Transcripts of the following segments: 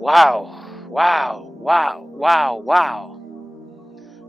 Wow, wow, wow, wow, wow.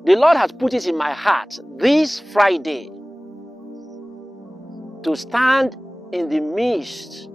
The Lord has put it in my heart this Friday to stand in the midst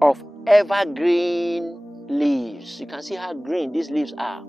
of evergreen leaves. You can see how green these leaves are.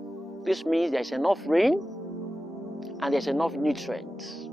This means there's enough rain and there's enough nutrients.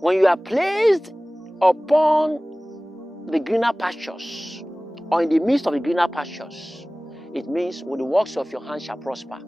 When you are placed upon the greener pastures or in the midst of the greener pastures, it means when the works of your hands shall prosper.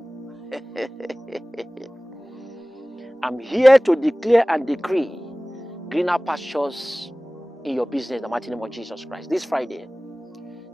I'm here to declare and decree greener pastures in your business in the mighty name of Jesus Christ. This Friday,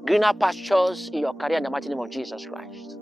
greener pastures in your career in the mighty name of Jesus Christ.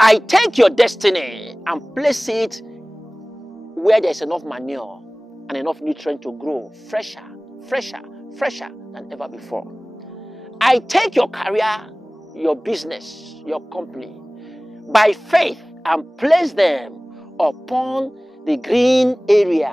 I take your destiny and place it where there's enough manure and enough nutrient to grow fresher, fresher, fresher than ever before. I take your career, your business, your company by faith and place them upon the green area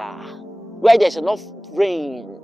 where there's enough rain,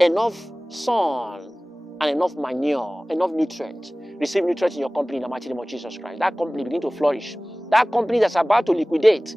enough sun, and enough manure, enough nutrient. Receive nutrients in your company in the mighty name of Jesus Christ. That company begin to flourish. That company that's about to liquidate.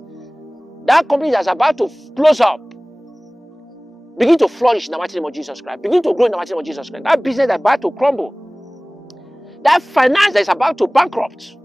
That company that's about to close up. Begin to flourish in the mighty name of Jesus Christ. Begin to grow in the mighty name of Jesus Christ. That business that's about to crumble. That finance that's about to bankrupt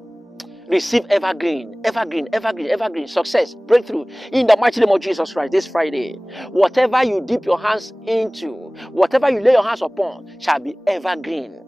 receive evergreen, evergreen, evergreen, evergreen, success, breakthrough in the mighty name of Jesus Christ this Friday. Whatever you dip your hands into, whatever you lay your hands upon, shall be evergreen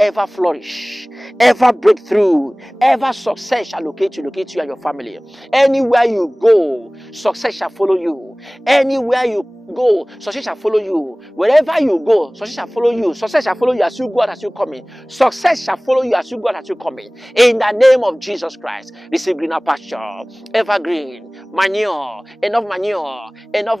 ever flourish, ever breakthrough, ever success shall locate you, locate you and your family. Anywhere you go, success shall follow you. Anywhere you go, success shall follow you. Wherever you go, success shall follow you. Success shall follow you as you go out as you come in. Success shall follow you as you go out as you come in. In the name of Jesus Christ, receive greener pasture, evergreen, manure, enough manure, enough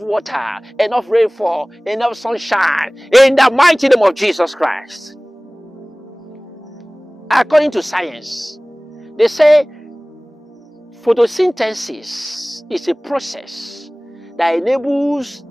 water, enough rainfall, enough sunshine. In the mighty name of Jesus Christ. According to science, they say photosynthesis is a process that enables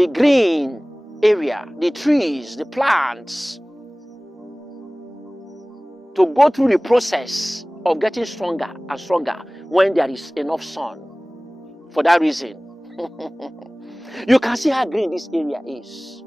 the green area, the trees, the plants, to go through the process of getting stronger and stronger when there is enough sun. For that reason, you can see how green this area is.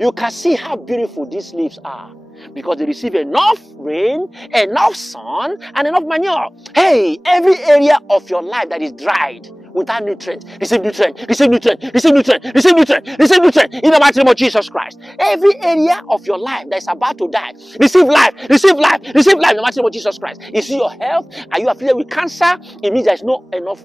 You can see how beautiful these leaves are because they receive enough rain, enough sun, and enough manure. Hey, every area of your life that is dried without nutrient, receive nutrient, receive nutrient, receive nutrient, receive nutrient, receive nutrient in the mighty name of Jesus Christ. Every area of your life that is about to die, receive life, receive life, receive life in the mighty name of Jesus Christ. Is see your health, are you afflicted with cancer? It means there's not enough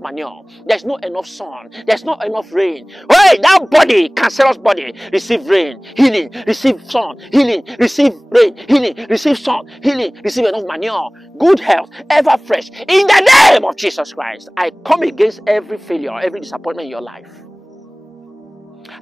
manure, there's not enough sun, there's not enough rain. Hey, that body, cancerous body, receive rain, healing, receive sun, healing, receive rain, healing, receive sun, healing, receive enough manure, good health, ever fresh. In the name of Jesus Christ, I come against every failure, every disappointment in your life.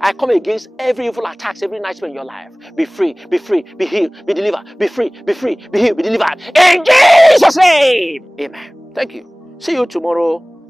I come against every evil attacks, every nightmare in your life. Be free, be free, be healed, be delivered, be free, be free, be healed, be delivered. In Jesus' name. Amen. Thank you. See you tomorrow,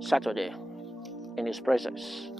Saturday, in His presence.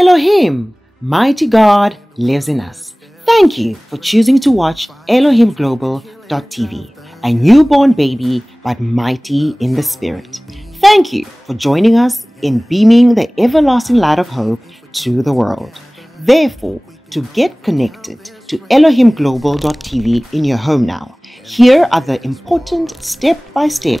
Elohim, mighty God, lives in us. Thank you for choosing to watch ElohimGlobal.tv, a newborn baby but mighty in the spirit. Thank you for joining us in beaming the everlasting light of hope to the world. Therefore, to get connected to ElohimGlobal.tv in your home now, here are the important step by step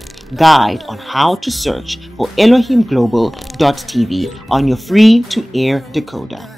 guide on how to search for ElohimGlobal.tv on your free to air decoder.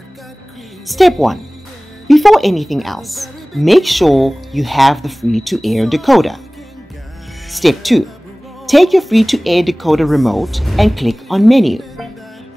Step 1 Before anything else, make sure you have the free to air decoder. Step 2 Take your free to air decoder remote and click on Menu.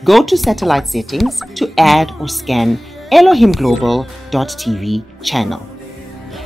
Go to Satellite Settings to add or scan ElohimGlobal.tv channel.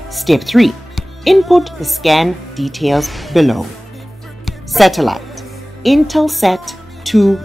Step 3 Input the scan details below. Satellite Intelsat 20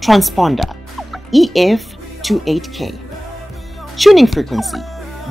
Transponder EF28K Tuning frequency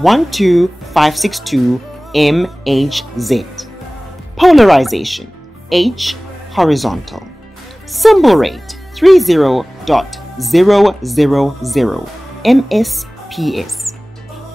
12562 MHZ. Polarization H horizontal. Symbol rate 30.000 MSPS.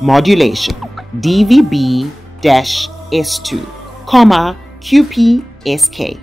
Modulation DVB S2, comma QPSK.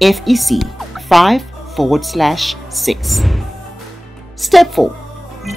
FEC 5 forward slash 6. Step 4.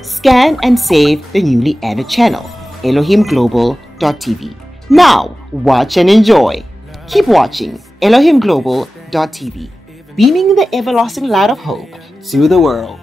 Scan and save the newly added channel, ElohimGlobal.tv. Now, watch and enjoy. Keep watching ElohimGlobal.tv, beaming the everlasting light of hope to the world.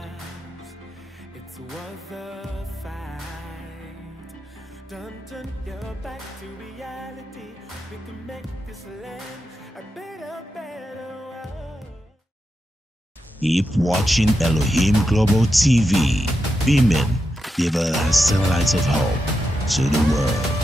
Keep watching Elohim Global TV, beaming the everlasting light of hope to the world.